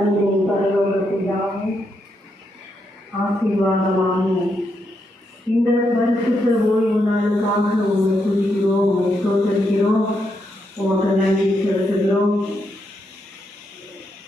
அன்பின் பரலோகத்திலாமே ஆசீர்வாதமாமே இந்த பரிசுத்த ஓய்வு நாளுக்காக உங்களை துதிக்கிறோம் உங்களை சோதரிக்கிறோம் உமக்கு நன்றி செலுத்துகிறோம்.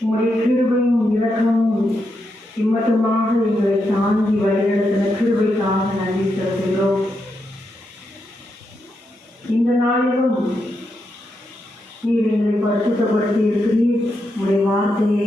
உங்களுடைய கிருபையும் இலக்கமும் இம்மட்டமாக எங்களை தாங்கி வழிநடத்தின கிருபைக்காக நன்றி செலுத்துகிறோம். இந்த நாளிலும் நீர் எங்களை பரிசுத்தப்படுத்தி இருக்கிறீர் உங்களுடைய வார்த்தையை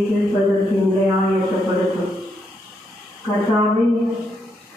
சாமி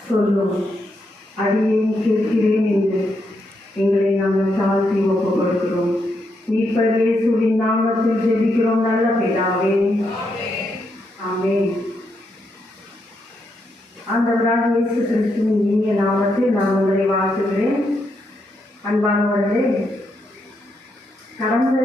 சொல்லும். அடியேன் கேட்கிறேன் என்று எங்களை நாங்கள் தாழ்த்தி ஒப்புக்கொடுக்கிறோம். மீட்பரே சுவின் நாமத்தில் ஜெபிக்கிறோம் நல்ல பிதாவே. ஆமே அந்த இயேசு கிறிஸ்துவின் இனிய நாமத்தில் நான் உங்களை வாழ்த்துகிறேன். அன்பானவர்களே கடந்த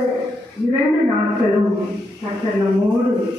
இரண்டு நாட்களும் கர்த்தர் நம்மோடு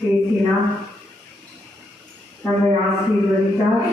பேசினார். நம்மை ஆசீர்வதித்தார்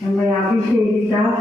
நம்மை அபிஷேகித்தார்.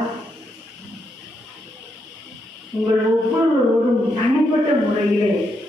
உங்கள் ஒவ்வொருவரோடும் தனிப்பட்ட முறையிலே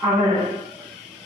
அவர்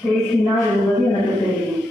பேசினார் என்பது எனக்கு தெரியும்.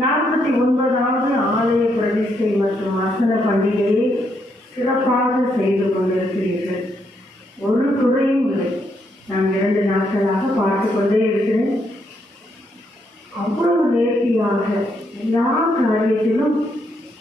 நாற்பத்தி ஒன்பதாவது ஆலய பிரதிஷ்டை மற்றும் வசன பண்டிகையை சிறப்பாக செய்து கொண்டிருக்கிறீர்கள். ஒரு குறையும் இல்லை. நான் இரண்டு நாட்களாக பார்த்து கொண்டே இருக்கிறேன். அவ்வளவு நேர்த்தியாக எல்லா காரியத்திலும்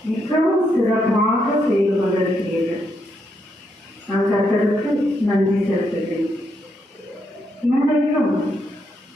மிகவும் சிறப்பாக செய்து கொண்டிருக்கிறீர்கள். நான் கர்த்தருக்கு நன்றி செலுத்துகிறேன். இன்றைக்கும்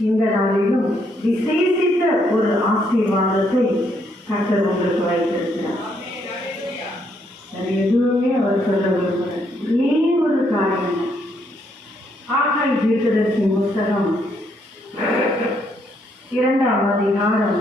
இந்த நாளிலும் விசேஷித்த ஒரு ஆசீர்வாதத்தை கத்தர் உங்களுக்கு வைத்திருக்கிறார் எதுவுமே அவர் சொல்ல விரும்புகிறார் ஒரே ஒரு காரியம் ஆகாய் தீர்க்கதர்சி புஸ்தகம் இரண்டாம் அதிகாரம்.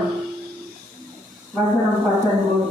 வசனம் பத்தொன்பது.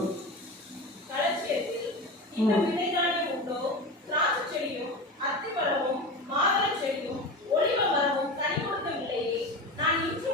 நான் இன்று முதல்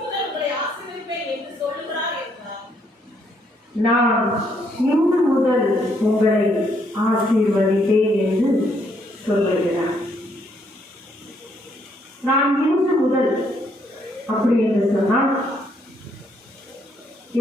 உங்களை ஆசீர்வதிப்பேன் என்று சொல்லுகிறார் என்றார் நான் இன்று முதல் உங்களை ஆசீர்வதிப்பேன் என்று சொல்லுகிறார் நான் இன்று முதல் அப்படி என்று சொன்னால்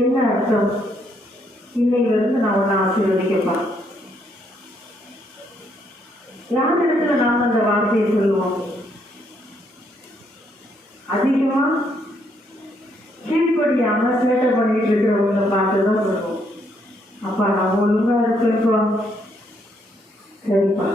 என்ன அர்த்தம்? இன்னையிலிருந்து நான் உன்னை ஆசீர்வதிக்கப்பா யாரிடத்துல நாம் அந்த வார்த்தையை சொல்லுவோம்? அதிகமா கீழ்படியாம சேட்டை பண்ணிட்டு இருக்கிறவங்களை பார்த்து தான் சொல்லுவோம். அப்பா நான் ஒழுங்கா இருக்கிறோம் சரிப்பா.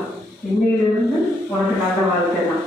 இன்னையிலிருந்து உனக்கு நல்ல வாழ்க்கை தான்.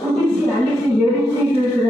குடிச்சு அழிச்சு எரிச்சிட்டு இருக்கிற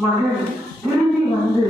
மகன் திரும்பி வந்து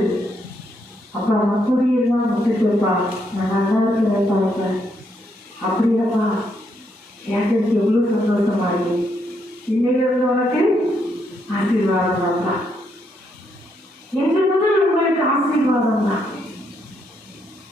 அப்பா நான் குடியெல்லாம் விட்டுட்டுப்பா நான் நல்லா இருக்கிறேன்ப்பா இப்ப அப்படியாப்பா எனக்கு எவ்வளோ சந்தோஷமா இருக்கு. இன்னையிலிருந்து உனக்கு ஆசீர்வாதம் தான்ப்பா. என்று முதல் உங்களுக்கு ஆசீர்வாதம் தான்.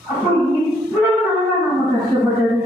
அப்போ இவ்வளோ நாளா நம்ம கஷ்டப்பட்டது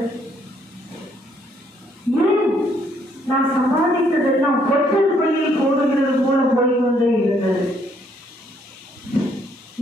நான் சம்பாதித்ததெல்லாம் பொட்டல் பையில் போடுகிறது போல போய் கொண்டே இருந்தது.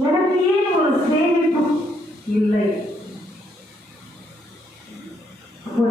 எனக்கு ஏன் ஒரு சேமிப்பு? இல்லை.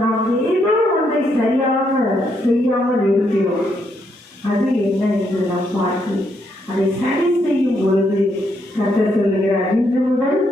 நாம் ஏதோ ஒன்றை சரியாக செய்யாமல் இருக்கிறோம். அது என்ன என்று நாம் பார்த்து அதை சரி செய்யும் பொழுது கத்த சொல்லுகிறார் இன்று முதல்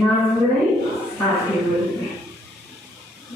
நான் உங்களை ஆசீர்வதிப்பேன்.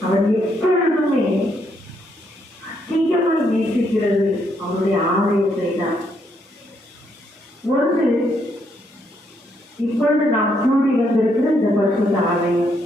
அவர் எப்பொழுதுமே அதிகமாக நேசிக்கிறது அவருடைய ஆலயத்தை தான் ஒன்று இப்பொழுது நாம் கூடி வந்திருக்கிற இந்த பரிசுத்த ஆலயம்.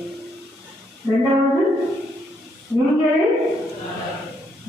இரண்டாவது நீங்களே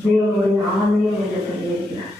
தேவனுடைய ஆலயம் என்று சொல்லியிருக்கிறார்.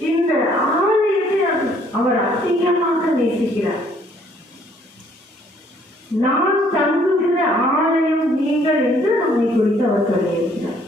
இந்த ஆலயத்தை அவர்- அவர் அதிகமாக நேசிக்கிறார். நான் தங்குகிற ஆலயம் நீங்கள் என்று நம்மை குறித்து அவர் சொல்லியிருக்கிறார்.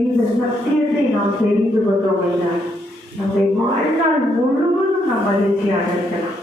இந்த சத்தியத்தை நாம் தெரிந்து கொண்டோம் என்றால் நம்மை வாழ்நாள் முழுவதும் நாம் மகிழ்ச்சியாக இருக்கலாம்.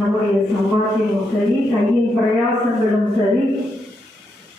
நம்முடைய சம்பாத்தியமும் சரி கையின் பிரயாசங்களும் சரி.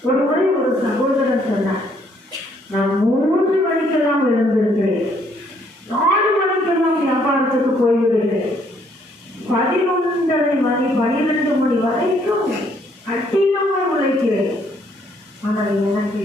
ஒரு முறை ஒரு சகோதரன் சொன்னார் நான் மூன்று மணிக்கெல்லாம் எழுந்திருக்கிறேன். நாலு மணிக்கெல்லாம் வியாபாரத்துக்கு போய்விடுகிறேன். பதினொன்றரை மணி பனிரெண்டு மணி வரைக்கும் கடினமாக உழைக்கிறேன். ஆனால் எனக்கு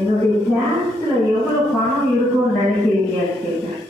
என்னுடைய பேங்க்கில் எவ்வளோ பணம் இருக்கும்னு நினைக்கிறீங்கன்னு கேட்டேன்.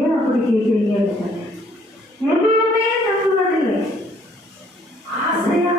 ஏன் அப்படி கேட்குறீங்கன்னு சொன்னேன் எதுவுமே நம்புவதில்லை ஆசையா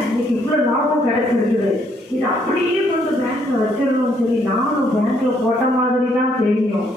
எனக்கு இவ்வளோ லாபம் கிடைச்சிருக்குது. இது அப்படியே கொண்டு பேங்க்ல வச்சிடணும்னு சொல்லி நானும் பேங்க்ல போட்ட மாதிரி தான் தெரியும்.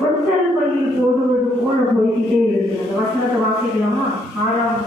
பொத்தல் பையில் போடுவது போல போய்கிட்டே இருக்கு அந்த வசனத்தை வாசிக்கலாமா? ஆறாம்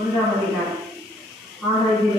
ஒன்றாம் அதிகாரம். ஆறாவது.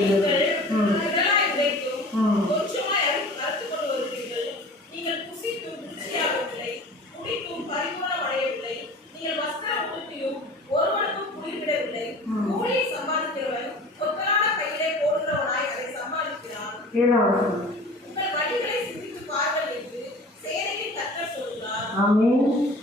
ஆமென்.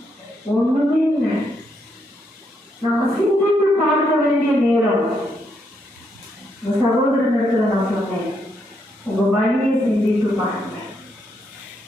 ஒண்ணுமே இல்லை. நம்ம சிந்தித்து பார்க்க வேண்டிய நேரம் உங்க சகோதரன் நான் சொன்னேன் உங்க வழியை சிந்தித்து பாருங்க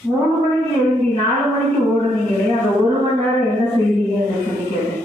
மூணு மணிக்கு எழுந்தி நாலு மணிக்கு ஓடுனீங்களே அந்த ஒரு மணி நேரம் என்ன செய்வீங்கன்னு சொல்லிக்கிறது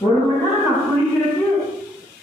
ஒரு மணி நேரம் நான் குளிக்கிறதுக்கு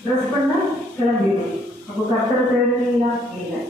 ட்ரெஸ் பண்ண கிளம்பிடுவேன் அப்போ கத்தரை தேடுவீங்களா இல்லை.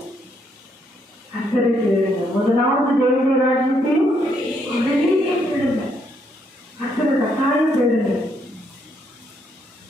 கத்தரை தேடுங்க முதலாவது தேவனுடைய ராஜ்யத்தையும் உடனே தேடுங்க கத்தரை கட்டாயம் தேடுங்க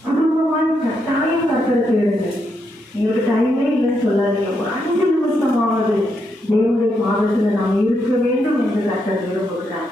குடும்பமாய் கட்டாயம் கத்தரை தேடுங்க எங்களுக்கு டைமே இல்லைன்னு சொல்லாதீங்க. ஒரு அஞ்சு நிமிஷமாவது தேவனுடைய பாதத்தில் நாம் இருக்க வேண்டும் என்று கத்தர் விரும்புகிறார்.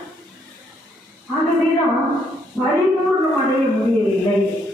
ஆகவேதான் பரிபூர்ணம் அடைய முடியவில்லை.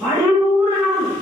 பரிபூர்ணம்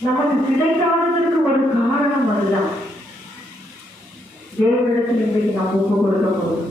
நமக்கு கிடைக்காததற்கு ஒரு காரணம் அதுதான். தேவனிடத்தில் இன்றைக்கு நாம் ஒப்பு கொடுக்க போகிறோம்.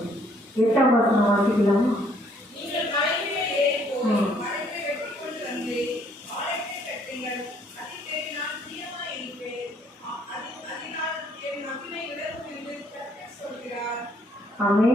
எட்டாம் வசனம் வாசிக்கலாமா நீங்கள் மலையிலே ஏறிப் போய் ம். மலையை வெட்டிக் கொண்டு வந்து ஆலயத்தை கட்டுங்கள். அதில் தேடி நான் பிரியமாய் இருப்பேன். அ- அதில் அதனால் என் மகிமை விலகும் என்று கர்த்தர் சொல்கிறார். அமே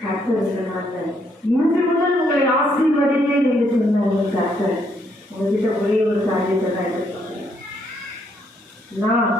கர்த்தர் சொன்னாங்க இன்று முதல் உங்களை ஆசீர்வதித்தேன் என்று சொன்ன உங்கள் கர்த்தர் உங்ககிட்ட ஒரே ஒரு காரியத்தை தான் எதிர்பார்க்கிறேன் நான்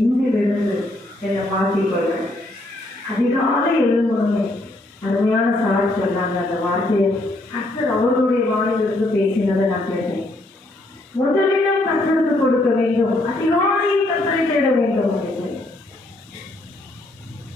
இன்றிலிருந்து என்னை மாற்றிக்கொள்வேன் அதிகாலை எழுந்தோடனே அருமையான சார் சொன்னாங்க அந்த வார்த்தையை கர்த்தர் அவர்களுடைய வாயிலிருந்து பேசினதை நான் கேட்டேன். முதலிடம் கர்த்தருக்கு கொடுக்க வேண்டும். அதிகாலையில் கர்த்தரை தேட வேண்டும்.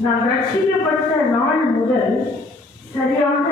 நான் ரட்சிக்கப்பட்ட நாள் முதல் சரியாக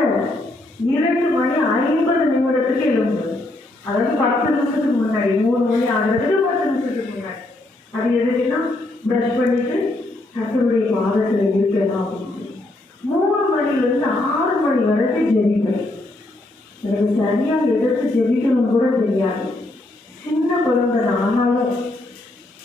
இரண்டு மணி ஐம்பது நிமிடத்துக்கு எழும்புது அதாவது பத்து நிமிஷத்துக்கு முன்னாடி மூணு மணி ஆகிறதுக்கு பத்து நிமிஷத்துக்கு முன்னாடி. அது எதுக்குன்னா ப்ரஷ் பண்ணிட்டு கத்தருடைய பாதத்தில் இருக்கலாம் மூணு மணிலேருந்து ஆறு மணி வரைக்கும் ஜெபிப்பேன் எனக்கு சரியாக எதிர்த்து ஜெபிக்கணும் கூட தெரியாது. சின்ன குழந்தை தான் ஆனாலும்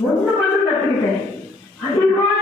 ஒன்று மட்டும் கற்றுக்கிட்டேன் அதிகமாக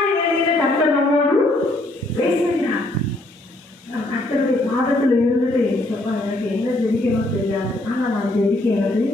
கத்தருடைய பாதத்தில் இருந்துட்டு எப்பா எனக்கு என்ன ஜெபிக்கணும் தெரியாது. ஆனால் நான் ஜெபிக்க எனக்கு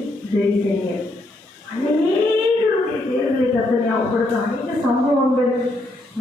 அநேகருடைய தேர்தலை கத்தர் ஞாபகப்படுத்த அநேக சம்பவங்கள்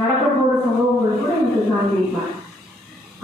நடக்க போகிற சம்பவங்கள் கூட எனக்கு காண்பிப்பார்.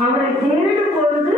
அவரை தேடும் பொழுது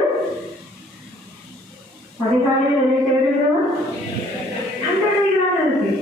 அதிகாலையில் என்னை தேடுகிறவர்? கண்டடைகிறான் இருக்கு.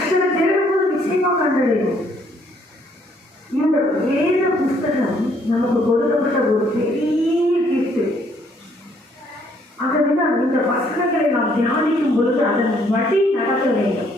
அதில் தேடும்போது நிச்சயமாக கண்டடையும் இந்த வேத புஸ்தகம் நமக்கு கொடுக்கப்பட்ட ஒரு பெரிய கிஃப்ட் ஆகவேதான் இந்த வசனங்களை நாம் தியானிக்கும் பொழுது அதன் வழி நடக்க வேண்டும்.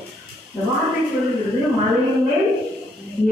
இந்த வார்த்தை சொல்லுகிறது மலையின் மேல்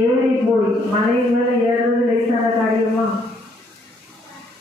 ஏறி போய் மலையின் மேல ஏறுறது லேசான காரியமா?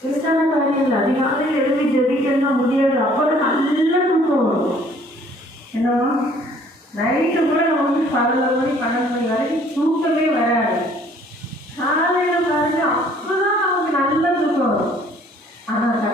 லேசான காரியம் இல்லை அதிகாலையில் எழுதி ஜெபிக்கணும் முடியாது. அப்போது நல்ல தூக்கம் வரும். என்னவா நைட்டு கூட நம்ம வந்து பதினொரு மணி பன்னெண்டு மணி வரைக்கும் தூக்கமே வராது. காலையில் பாருங்க அப்பதான் நமக்கு நல்ல தூக்கம் வரும்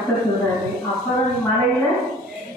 ஆனால் கஷ்டம் சொல்றாரு. அப்புறம் மலையில்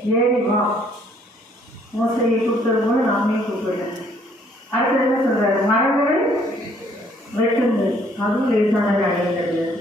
ஏறி வா. மோசையை கூப்பிட்டது போது நாமே கூப்பிடுறேன். அடுத்தது என்ன சொல்கிறாரு மரங்களை வெட்டுங்கள். அதுவும் லேசான அடைந்தது.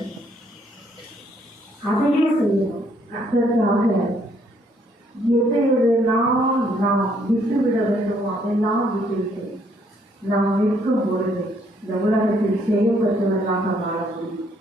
அதையே செய்யணும். அதற்காக எதை எதெல்லாம் நாம் விட்டுவிட வேண்டுமோ அதெல்லாம் விட்டுவிட்டு நாம் நிற்கும் பொழுது இந்த உலகத்தில் செய்யப்பட்டவர்களாக வாழ முடியும்.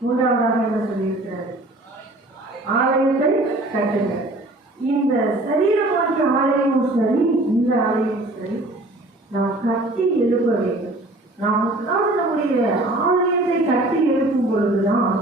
மூன்றாவதாக என்ன சொல்லியிருக்கிறார்? ஆலயத்தை கட்டுங்கள் இந்த சரீரமாகிய ஆலயமும் சரி இந்த ஆலயமும் சரி. நாம் கட்டி எழுப்ப வேண்டும். நாம் அதாவது நம்முடைய ஆலயத்தை கட்டி எழுப்பும் பொழுதுதான்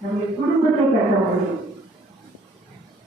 நம்முடைய குடும்பத்தை கட்ட முடியும்.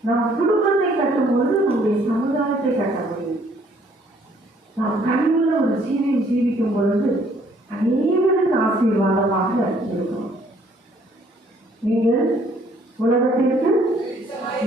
நாம் குடும்பத்தை கட்டும் பொழுது நம்முடைய சமுதாயத்தை கட்ட முடியும். நாம் கண்ணுள்ள ஒரு ஜீவியம் ஜீவிக்கும் பொழுது அனைவருக்கு ஆசீர்வாதமாக இருக்கும் நீங்கள் உலகத்திற்கு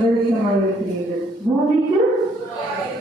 வெளிச்சமாக இருக்கிறீர்கள் பூமிக்கு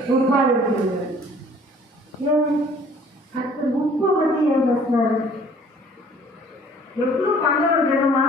உப்பாக இருக்கிறீர்கள் ஏன் உப்பை பற்றி ஏன் பேசினாரு? எவ்வளோ பண்றவர் தெரியுமா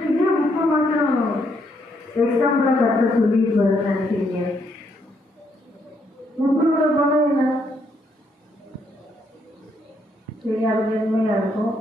ஏன் உப்பை மட்டும் எக்ஸாம்பிளாக கர்த்தர் சொல்லிட்டு வர நினைக்கிறீங்க. உங்களோட குணம் என்ன? தெரியாத இருக்கும்.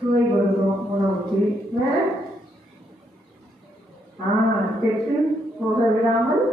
சுவை கொடுக்கும் உணவுக்கு. வேற? கெட்டு போக விடாமல்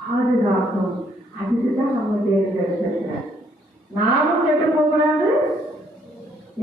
பாதுகாக்கும். அதுக்கு தான் நம்ம தேர்ந்தெடுத்திருக்கிறேன் நாமும் கெட்டு போகக்கூடாது.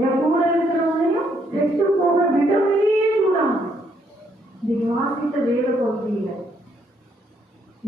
என் கூட இருக்கிறவங்களையும் கெட்டு போக விடவே கூடாது. இன்னைக்கு வாசித்த வேலை பகுதியில்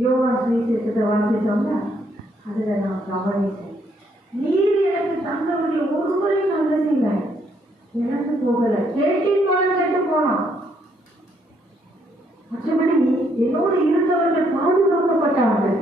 யோகா சுவிசேஷத்தை வாசித்தோம்ல அதில் நான் கவனித்தேன் நீர் எனக்கு தந்தவரை ஒருவரை நல்லதில்லை எனக்கு போகலை. கேட்டின் மூலம் கெட்டு போனான். மற்றபடி என்னோடு இருந்தவர்கள் பாதுகாக்கப்பட்டார்கள்.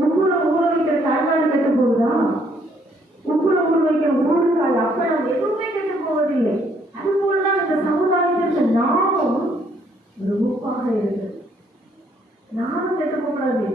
உப்புல ஊற வைக்கிற கருவாடு கெட்டு போகுதா உங்களை ஊற வைக்கிற ஊறுகாய் அப்பளம் எதுவுமே கெட்டு போவதில்லை அதுபோலதான் இந்த சமுதாயத்திற்கு நாமும் ஒரு உப்பாக இருக்குது நானும் கெட்டு போகக்கூடாது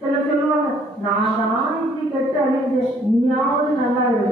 சில சொல்லுவாங்க நான் தான் இப்படி கெட்டு அழிஞ்சேன் நீயாவது நல்லா இரு.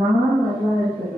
நான் நல்லா இருக்கேன்.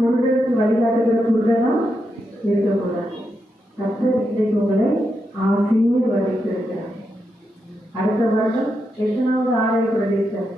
இருக்கிறேன் குருடருக்கு வழிகாட்டுகிற குருடனா இருக்கக்கூடாது. கர்த்தர் இன்றைக்கு உங்களை ஆசீர்வதித்திருக்கிறார். அடுத்த வருடம் எத்தனாவது ஆலய பிரதேசம்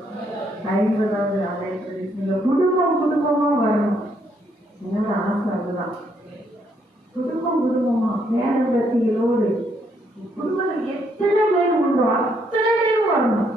ஐம்பதாவது ஆலய பிரதேசம். இந்த குடும்பம் குடும்பமா வரணும். என்னோட ஆசை அதுதான். குடும்பம் குடும்பமா பேரம்பத்திகளோடு குடும்பத்தில் எத்தனை பேர் உண்டோ அத்தனை பேரும் வரணும்.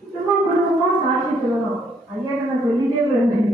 குடும்பம் குடும்பமா சாட்சி சொல்லணும். ஐயா நான் சொல்லிட்டே இருந்தேன்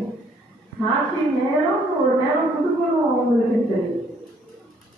சாட்சி நேரம் ஒரு நேரம் கொடுக்கணும் அவங்களுக்கு தெரியும்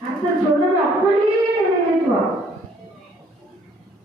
அந்த சொன்னது அப்படியே நிறைவேற்றுவார்.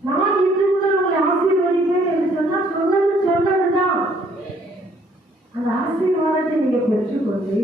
நான் இன்று முதல் உங்களை ஆசீர்வதிக்கிறேன் என்று சொன்னால் சொன்னது சொன்னதுதான். அந்த ஆசீர்வாதத்தை நீங்க பெற்றுக்கொண்டு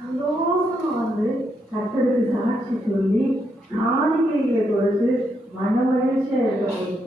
சந்தோஷமா வந்து கர்த்தருக்கு சாட்சி சொல்லி காணிக்கைகளை கொடுத்து மனமகிழ்ச்சியா இருக்க முடியும்.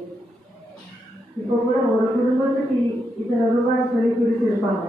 இப்போ கூட ஒரு குடும்பத்துக்கு இத்தனை ரூபாய் சொல்லி பிரிச்சிருப்பாங்க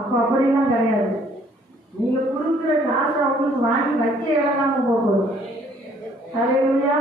அப்போ அப்படிலாம் கிடையாது. நீங்க கொடுக்குற காசு அவங்களுக்கு வாங்கி வைக்க இடம்லாம போகணும் தலைவலியா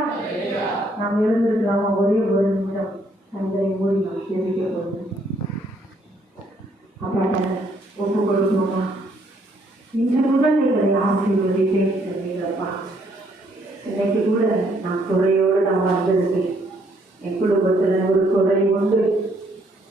நாம் இருந்திருக்கலாமா ஒரே ஒரு நிமிடம் தந்தை மூடி நாம் தெரிவிக்க போகிறோம். அப்பாட்ட ஒப்பு கொடுக்கணுமா இன்று முதல் நீங்கள் ஆசீர்வதிப்பேன் சொன்னீங்கப்பா இன்னைக்கு கூட நான் துறையோடு நான் வந்திருக்கேன் என் குடும்பத்தில் ஒரு குறை உண்டு.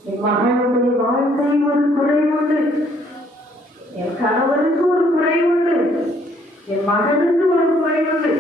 என் மகனுடைய வாழ்க்கை ஒரு குறை உண்டு என் கணவருக்கு ஒரு குறை உண்டு என் மகனுக்கு ஒரு குறை உண்டு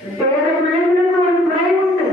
என் பேர பிள்ளைகளுக்கு ஒரு குறை உண்டு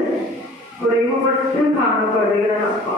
குறைவு மட்டும் காணப்படுகிறப்பா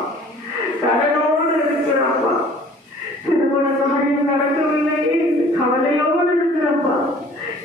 கடனோடு இருக்கிறப்பா திருமண காரியம் நடக்கவில்லை கவலையோடு இருக்கிறப்பா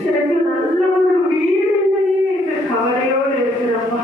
எனக்கு நல்ல ஒரு வீடு இல்லையே என்ற கவலையோடு இருக்கிறப்பா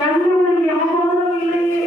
நல்ல ஒரு வியாபாரம் இல்லையே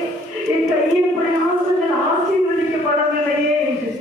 என் கையில் பிரயாசங்கள் ஆசீர்வதிக்கப்படவில்லையே என்று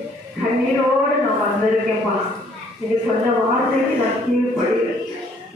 கண்ணீரோடு நான் வந்திருக்கேன்ப்பா நீங்க சொன்ன வார்த்தைக்கு நான் கீழ்ப்படுகிறேன்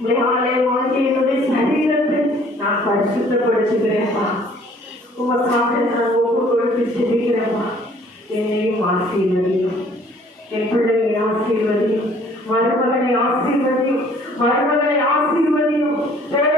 உடையாலே வாங்கி என்னுடைய சரீரத்தை நான் பரிசுத்தப்படுத்துகிறேன்ப்பா உமக்காக நான் ஒப்பு கொடுத்து செபிக்கிறேன்ப்பா என்னையும் ஆசீர்வதியும் என் பிள்ளையை ஆசீர்வதியும் மருமகனை ஆசீர்வதியும் மருமகனை ஆசீர்வதியும் பேர பிள்ளைகளை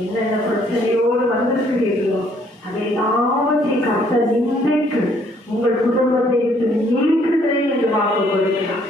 என்னென்ன பிரச்சனையோடு வந்திருக்கிறீர்களோ அதை எல்லாவற்றையும் கர்த்தர் இன்றைக்கு உங்கள் குடும்பத்தை விட்டு நீக்குகிறேன் என்று வாக்கு கொடுக்கிறார்.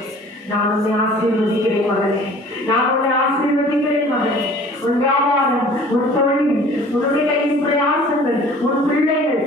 நான் உன்னை ஆசீர்வதிக்கிறேன் மகனே. நான் உன்னை ஆசீர்வதிக்கிறேன் மகனே. உன் வியாபாரம் உன் தொழில் உன்னுடைய கையின் பிரயாசங்கள் உன் பிள்ளைகள்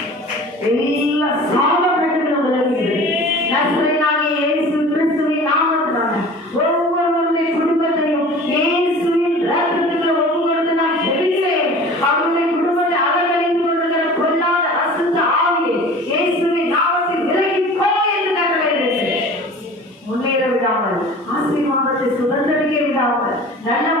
రావాలి ఆశీర్వాదం చేస్తూ అందరికీ రావాలి ధన్యవాదాలు